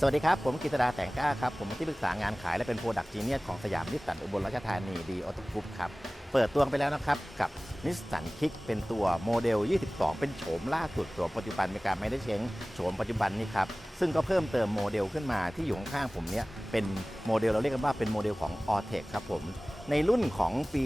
สวัสดีครับ ผมกิตดาแต่งก้าครับ ผมที่ปรึกษางานขายและเป็นโปรดักต์จีเนียของสยามนิสสันอุบลราชธานีดีออโตกรุ๊ปครับ เปิดตัวไปแล้วนะครับ กับนิสสันคิกเป็นตัวโมเดล 22 เป็นโฉมล่าสุดตัวปัจจุบันในการไม่ได้เช้งโฉมปัจจุบันนี้ครับ ซึ่งก็เพิ่มเติมโมเดลขึ้นมาที่อยู่ข้างผมเนี้ยเป็นโมเดลเราเรียกกันว่าเป็นโมเดลของออเทคครับผม ในรุ่นของปี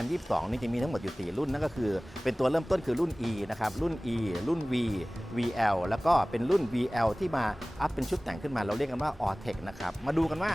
2022 นี่จะมีทั้งหมดอยู่ 4 รุ่นนั่นก็คือ เป็นตัวเริ่มต้นคือรุ่น E นะครับ รุ่น E รุ่น V VL แล้วก็เป็นรุ่น VL ที่มาอัพเป็นชุดแต่งขึ้นมา เราเรียกกันว่า a l t e c นะครับ มาดูกันว่า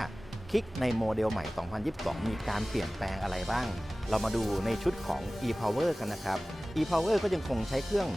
คลิกในโมเดลใหม่ 2022 มีการเปลี่ยนแปลงอะไรบ้าง เรามาดูในชุดของ e-power กันนะครับ e-power ก็ยังคงใช้เครื่อง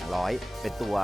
1,200 เป็นตัว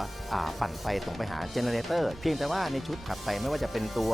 ปั่นไฟส่งไปหาเจเนเรเตอร์ เพียงแต่ว่าในชุดถัดไปไม่ว่าจะเป็นตัว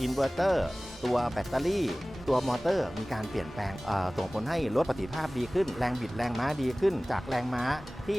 อินเวอร์เตอร์ ตัวแบตเตอรี่ตัวมอเตอร์มีการเปลี่ยนแปลงส่งผลให้ลดประสิทธิภาพดีขึ้น แรงบิดแรงม้าดีขึ้น จากแรงม้าที่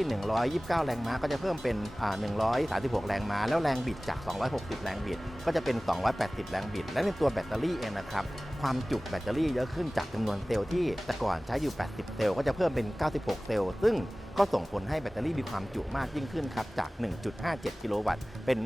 129 แรงม้าก็จะเพิ่มเป็นอ่า136 แรงม้า แล้วแรงบิดจาก 260 แรงบิด ก็จะเป็น 280 แรงบิด และในตัวแบตเตอรี่เองนะครับ ความจุแบตเตอรี่เยอะขึ้นจากจำนวนเซลล์ที่แต่ก่อนใช้อยู่ 80 เซลล์ก็จะเพิ่มเป็น 96 เซลล์ซึ่ง ก็ส่งผลให้แบตเตอรี่มีความจุมากยิ่งขึ้นครับจาก 1.57 กิโลวัตต์ เป็น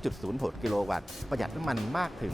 2.06 กิโลวัตต์ ประหยัดน้ำมันมากถึง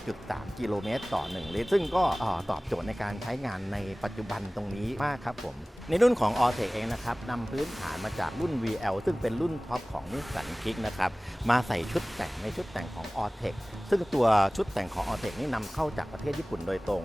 26.3 กิโลเมตรต่อ 1 ลิตร ซึ่งก็ออตอบโจทย์ในการใช้งานในปัจจุบันตรงนี้มากครับผมในรุ่นของ a l t e c เองนะครับนำพื้นฐานมาจากรุ่น VL ซึ่งเป็นรุ่นท็อปของ Nissan Kick นะครับมาใส่ชุดแต่งในชุดแต่งของ a l t e c ซึ่งตัวชุดแต่งของ a l t e c นี่นำเข้าจากประเทศญี่ปุ่นโดยตรง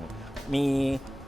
มี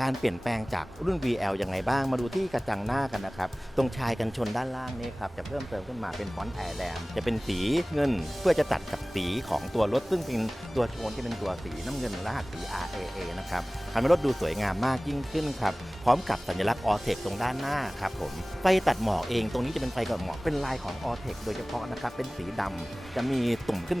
การเปลี่ยนแปลงจากรุ่น VL ยังไงบ้าง มาดูที่กระจังหน้ากันนะครับ ตรงชายกันชนด้านล่างนี้ครับจะเพิ่มเติมขึ้นมาเป็นฟอนต์แอร์แดมจะเป็นสีเงินเพื่อจะตัดกับสีของตัวรถ ซึ่งเป็นตัวโทนที่เป็นตัวสีน้ำเงินลากสี RAA นะครับทำให้รถดูสวยงามมากยิ่งขึ้นครับพร้อมกับสัญลักษณ์ a l t e c ตรงด้านหน้าครับผมไฟตัดหมอกเองตรงนี้จะเป็นไฟกับหมอกเป็นลายของ a l t e c โดยเฉพาะนะครับเป็นสีดำจะมีตุ่มขึ้น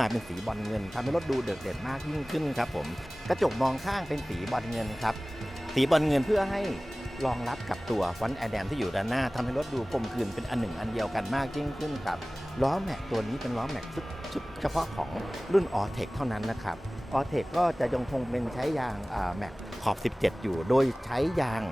มาเป็นสีบอลเงินทำให้รถดูเด่นเด่นมากยิ่งขึ้นครับผมกระจกมองข้างเป็นสีบอลเงินครับสีบอลเงินเพื่อให้รองรับกับตัวฟอนต์แอร์แดมที่อยู่ด้านหน้าทำให้รถดูกลมกลืนเป็นอันหนึ่งอันเดียวกันมากยิ่งขึ้นครับล้อแม็กตัวนี้เป็นล้อแม็กชุดเฉพาะของรุ่น a l t e c เท่านั้นนะครับ a l t e c ก็จะยังคงเป็นใช้ยางแม็กขอบ 17 อยู่ โดยใช้ยาง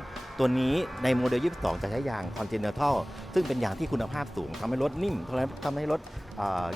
ตัวนี้ในโมเดล 22 จะใช้ยาง Continental ซึ่งเป็นยางที่คุณภาพสูงทำให้รถนิ่มทำให้ทำให้รถ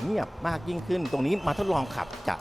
เงียบมากยิ่งขึ้น ตรงนี้มาทดลองขับจะ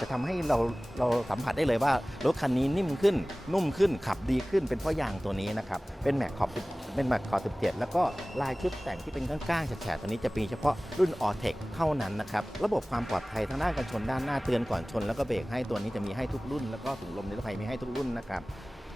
จะทำให้เราเราสัมผัสได้เลยว่ารถคันนี้นิ่มขึ้น นุ่มขึ้นขับดีขึ้นเป็นเพราะยางตัวนี้นะครับ เป็นแม็กขอบเป็นแม็กขอบ17 แล้วก็ลายชุดแต่งที่เป็นก้างๆแฉะๆตัวนี้จะมีเฉพาะรุ่น a l t e c เท่านั้นนะครับ ระบบความปลอดภัยทางด้านการชนด้านหน้าเตือนก่อนชน แล้วก็เบรกให้ตัวนี้จะมีให้ทุกรุ่น แล้วก็ถุงลมนิรภัยมีให้ทุกรุ่นนะครับ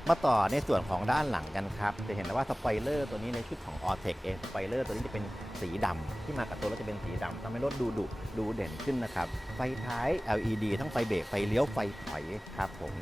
มาต่อในส่วนของด้านหลังกันครับ จะเห็นได้ว่าสปอยเลอร์ตัวนี้ในชุดของ a l t e c เองสปอยเลอร์ตัวนี้จะเป็นสีดำที่มากับตัวรถจะเป็นสีดำทำให้รถดูดุดูเด่นขึ้นนะครับ ไฟท้าย LED ทั้งไฟเบรกไฟเลี้ยวไฟถอยครับผม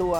ตัว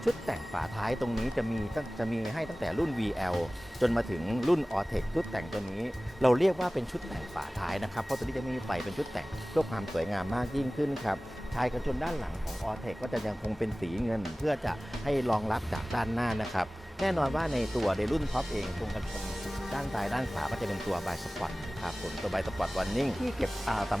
ชุดแต่งฝาท้ายตรงนี้จะมีตั้งจะมีให้ตั้งแต่รุ่น VL จนมาถึงรุ่น a l t e c ชุดแต่งตัวนี้ เราเรียกว่าเป็นชุดแต่งฝาท้ายนะครับ เพราะตัวนี้จะมีไฟเป็นชุดแต่งเพื่อความสวยงามมากยิ่งขึ้นครับชายกระชนด้านหลังของ a l t e c ก็จะยังคงเป็นสีเงิน เพื่อจะให้รองรับจากด้านหน้านะครับ แน่นอนว่าในตัวในรุ่นท็อปเองตรงกันชน ด้านซ้ายด้านขวาก็จะเป็นตัวบายสปอตครับผมตัวบายสปอตวันนิ่งที่เก็บสัม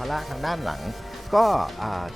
ภาระทางด้านหลัง ก็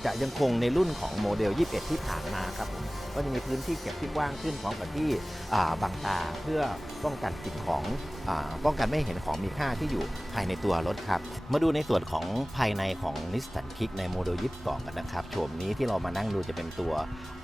จะยังคงในรุ่นของโมเดล 21 ที่ผ่านมาครับผมก็จะมีพื้นที่เก็บที่กว้างขึ้นพร้อมกับที่อ่าบังตาเพื่อป้องกันสิ่งของอป้องกันไม่ให้เห็นของมีค่าที่อยู่ภายในตัวรถครับ มาดูในส่วนของภายในของ Nissan Kick ในโมเดล22กันนะครับโฉมนี้ที่เรามานั่งดูจะเป็นตัว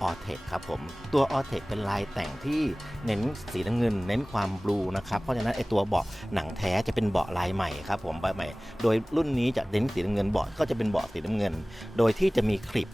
a l t e c ครับผม ตัว a l t e c เป็นลายแต่งที่เน้นสีน้ำเงิน เน้นความบลูนะครับเพราะฉะนั้นไอตัวเบาะหนังแท้จะเป็นเบาะลายใหม่ครับผมใบใหม่ โดยรุ่นนี้จะเน้นสีน้ำเงินเบาะก็จะเป็นเบาะสีน้ำเงิน โดยที่จะมีคลิป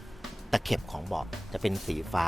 ตะเข็บของเบาะจะเป็นสีฟ้า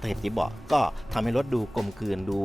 ตะเข็บสีเบาะก็ทำให้รถดูกลมกลืนดู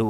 ดู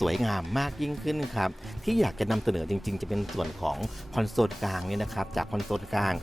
สวยงามมากยิ่งขึ้นครับ ที่อยากจะนำเสนอจริง ๆ จะเป็นส่วนของคอนโซลกลางนี่นะครับ จากคอนโซลกลาง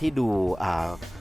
ที่ดู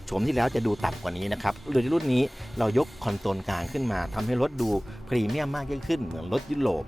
โฉมที่แล้วจะดูต่ำกว่านี้นะครับโดยรุ่นนี้เรายกคอนโซลกลางขึ้นมาทำให้รถดูพรีเมียมมากยิ่งขึ้น เหมือนรถยุโรป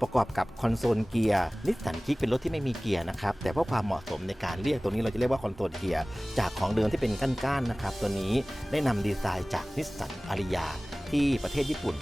ประกอบกับคอนโซลเกียร์นิสสันคิกเป็นรถที่ไม่มีเกียร์นะครับแต่เพื่อความเหมาะสมในการเรียกตัวนี้เราจะเรียกว่าคอนโซลเกียร์จากของเดิมที่เป็นก้านๆนะครับตัวนี้ได้นำดีไซน์จากนิสสันอาริยาที่ประเทศญี่ปุ่น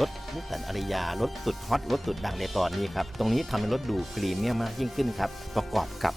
รถนิสสันอาริยารถสุดฮอตรถสุดดังในตอนนี้ครับตรงนี้ทำให้รถดูพรีเมียมมากยิ่งขึ้นครับประกอบกับ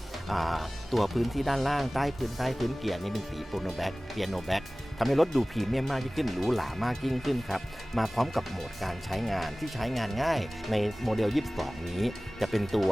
ตัวพื้นที่ด้านล่างใต้พื้นใต้พื้นเกียร์นี่เป็นสีโปรโนแบ็กเปียโนแบ็กทำให้รถดูพรีเมียมมากยิ่งขึ้นหรูหรามากยิ่งขึ้นครับ มาพร้อมกับโหมดการใช้งานที่ใช้งานง่ายในโมเดล 22 นี้ จะเป็นตัว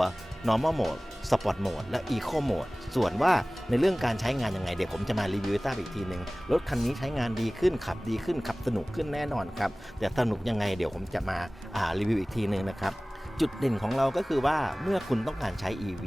normal mode sport mode และ eco mode ส่วนว่าในเรื่องการใช้งานยังไง เดี๋ยวผมจะมารีวิวให้ทราอีกทีหนึ่งรถคันนี้ใช้งานดีขึ้นขับดีขึ้นขับสนุกขึ้นแน่นอนครับแต่สนุกยังไงเดี๋ยวผมจะมาอ่ารีวิวอีกทีหนึ่งนะครับจุดเด่นของเราก็คือว่าเมื่อคุณต้องการใช้ EV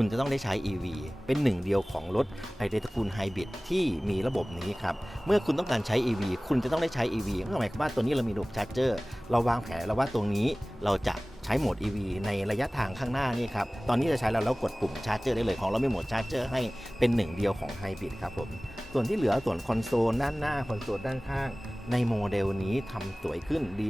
คุณจะต้องได้ใช้ EV เป็นหนึ่งเดียวของรถไอเดตระกูลไฮบริดที่มีระบบนี้ครับ เมื่อคุณต้องการใช้ EV คุณจะต้องได้ใช้ EV ก็หมายความว่าตัวนี้เรามีระบบชาร์จเจอร์เราวางแผนแล้วว่าตรงนี้เราจะ ช้โหมด EV ในระยะทางข้างหน้านี่ครับ ตอนนี้จะใช้แล้วเรากดปุ่มชาร์จเจอร์ได้เลยของเราไม่หมดชาร์จเจอร์ให้เป็นหนึ่งเดียวของไฮบริดครับผม ส่วนที่เหลือส่วนคอนโซลด้านหน้าคอนโซลด้านข้างในโมเดลนี้ทำสวยขึ้นดี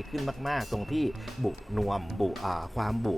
ขึ้นมาก ๆ ตรงที่บุนวมบุความบุ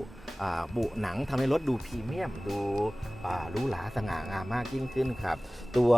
บุหนังทำให้รถดูพรีเมียม ดูรูหราสง่างามมากยิ่งขึ้นครับ ตัว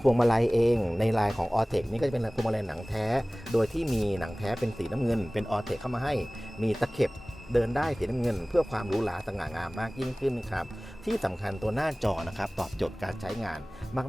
พวงมาลัยเองในลายของ o r t e c นี่ก็จะเป็นพวงมาลัยหนังแท้ โดยที่มีหนังแท้เป็นสีน้ำเงิน เป็น o r t e c เข้ามาให้มีตะเข็บ เดินได้สีน้ำเงินเพื่อความหรูหราสง่างามมากยิ่งขึ้นครับที่สำคัญตัวหน้าจอนะครับตอบโจทย์การใช้งาน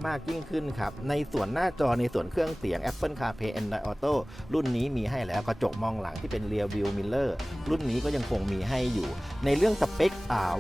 มาก ๆ ยิ่งขึ้นครับในส่วนหน้าจอในส่วนเครื่องเสียง Apple CarPlay Android Auto รุ่นนี้มีให้แล้วกระจกมองหลังที่เป็น Rear View Mirror รุ่นนี้ก็ยังคงมีให้อยู่ ในเรื่องสเปค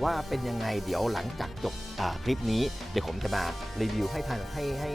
ว่าเป็นยังไงเดี๋ยวหลังจากจบคลิปนี้ เดี๋ยวผมจะมารีวิวให้ทันให้ให้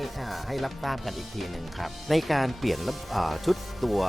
ให้รับทราบกันอีกทีหนึ่งครับในการเปลี่ยนชุดตัว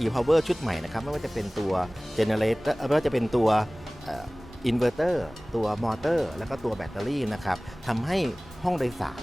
e-power ชุดใหม่นะครับ ไม่ว่าจะเป็นตัว generator เอ่อไม่ว่าจะเป็นตัวอินเวอร์เตอร์ตัวมอเตอร์ แล้วก็ตัวแบตเตอรี่นะครับทำให้ห้องโดยสาร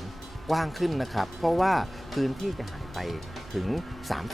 กว้างขึ้นนะครับ เพราะว่าพื้นที่จะหายไปถึง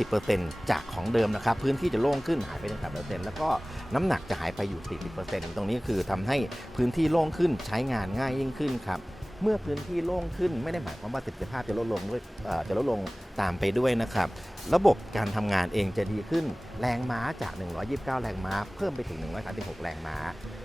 30%จากของเดิมนะครับ พื้นที่จะโล่งขึ้นหายไปถึง30%แล้วก็น้ำหนักจะหายไปอยู่ 40%ตรงนี้คือทำให้พื้นที่โล่งขึ้นใช้งานง่ายยิ่งขึ้นครับ เมื่อพื้นที่โล่งขึ้นไม่ได้หมายความว่าประสิทธิภาพจะลดลงด้วยจะลดลงตามไปด้วยนะครับ ระบบการทำงานเองจะดีขึ้น แรงม้าจาก 129 แรงม้า เพิ่มไปถึง 136 แรงม้า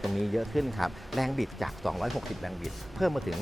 ตรงนี้เยอะขึ้นครับ แรงบิดจาก 260 แรงบิด เพิ่มมาถึง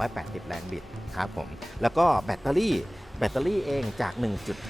280 แรงบิดครับผม แล้วก็แบตเตอรี่แบตเตอรี่เองจาก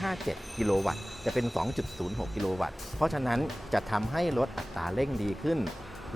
1.57 กิโลวัตต์ จะเป็น 2.06 กิโลวัตต์ เพราะฉะนั้นจะทำให้ลดอัตราเร่งดีขึ้น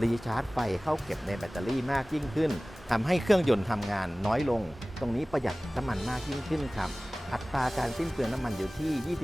รีชาร์จไฟเข้าเก็บในแบตเตอรี่มากยิ่งขึ้นทำให้เครื่องยนต์ทำงานน้อยลง ตรงนี้ประหยัดน้ำมันมากยิ่งขึ้นครับ อัตราการสิ้นเปลืองน้ำมันอยู่ที่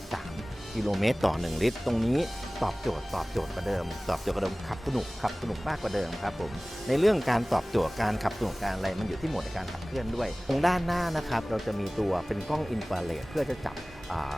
26.3 กิโลเมตรต่อ 1 ลิตร ตรงนี้ตอบโจทย์ตอบโจทย์กว่าเดิม ตอบโจทย์กว่าเดิมขับสนุกขับสนุกมากกว่าเดิมครับผมในเรื่องการตอบโจทย์การขับสนุกการอะไรมันอยู่ที่โหมดในการขับเคลื่อนด้วย ตรงด้านหน้านะครับเราจะมีตัวเป็นกล้องอินฟราเรดเพื่อจะจับ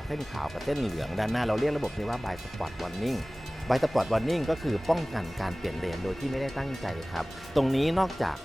เส้นขาวกับเส้นเหลืองด้านหน้าเราเรียกระบบนี้ว่า by spot warning ไบสปอร์ตวอร์นิ่งก็คือป้องกันการเปลี่ยนเลนโดยที่ไม่ได้ตั้งใจครับ ตรงนี้นอกจาก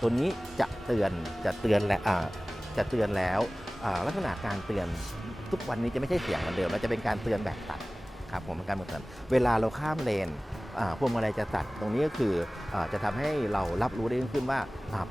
ตัวนี้จะเตือนจะเตือนและจะเตือนแล้วลักษณะการเตือนทุกวันนี้จะไม่ใช่เสียงเหมือนเดิมแล้วจะเป็นการเตือนแบบตัดครับผมเป็นการเตือนเวลาเราข้ามเลน พวงมาลัยจะตัดตรงนี้ก็คืออจะทำให้เรารับรู้ได้ขึ้นว่า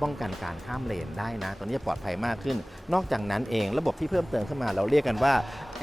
ป้องกันการข้ามเลนได้นะ ตรงนี้ปลอดภัยมากขึ้น นอกจากนั้นเองระบบที่เพิ่มเติมขึ้นมาเราเรียกกันว่า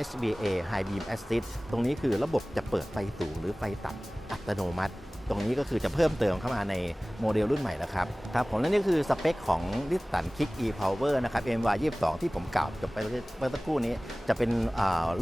HBA High Beam Assist ตรงนี้คือระบบจะเปิดไฟสูงหรือไฟต่ำอัตโนมัติ ตรงนี้ก็คือจะเพิ่มเติมเข้ามาในโมเดลรุ่นใหม่แล้วครับครับผมและนี่คือสเปคของ n i s s a n Kick e-Power นะครับ MY 22 ที่ผมกล่าวจบไปเมื่อสักครู่นี้ จะเป็น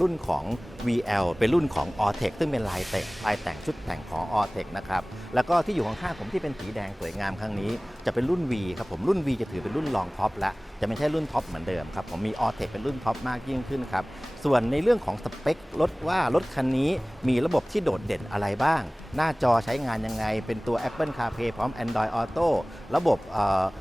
รุ่นของ VL เป็นรุ่นของ o r t e c ซึ่งเป็นลายแต่งลายแต่งชุดแต่งของ o r t e c นะครับแล้วก็ที่อยู่ข้างๆผมที่เป็นสีแดงสวยงามครั้งนี้ จะเป็นรุ่น V ครับผมรุ่น V จะถือเป็นรุ่นรองท็อปละจะไม่ใช่รุ่นท็อปเหมือนเดิมครับผมมี o r t e c เป็นรุ่นท็อปมากยิ่งขึ้นครับส่วนในเรื่องของสเปครถว่ารถคันนี้มีระบบที่โดดเด่นอะไรบ้าง หน้าจอใช้งานยังไง เป็นตัว Apple CarPlay พร้อม Android Auto ระบบ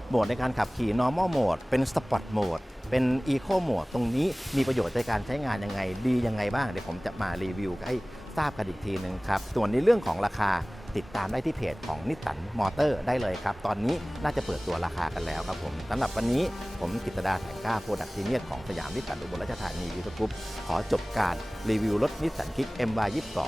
โหมดในการขับขี่ normal mode เป็น sport mode เป็น eco mode ตรงนี้มีประโยชน์ในการใช้งานยังไง ดียังไงบ้าง เดี๋ยวผมจะมารีวิวให้ทราบกันอีกทีหนึ่งครับ ส่วนในเรื่องของราคา ติดตามได้ที่เพจของนิสสันมอเตอร์ได้เลยครับ ตอนนี้น่าจะเปิดตัวราคากันแล้วครับผมสำหรับวันนี้ผมกิตดาแสงกล้าโปรดักทีเนียของสยามนิสสันอุบลราชธานียูทูบกรุ๊ปขอจบการรีวิวรถนิสสันคิก MY22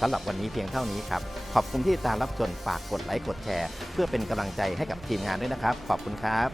สำหรับวันนี้เพียงเท่านี้ครับ ขอบคุณที่ติดตามรับชมฝากกดไลค์กดแชร์ เพื่อเป็นกำลังใจให้กับทีมงานด้วยนะครับ ขอบคุณครับ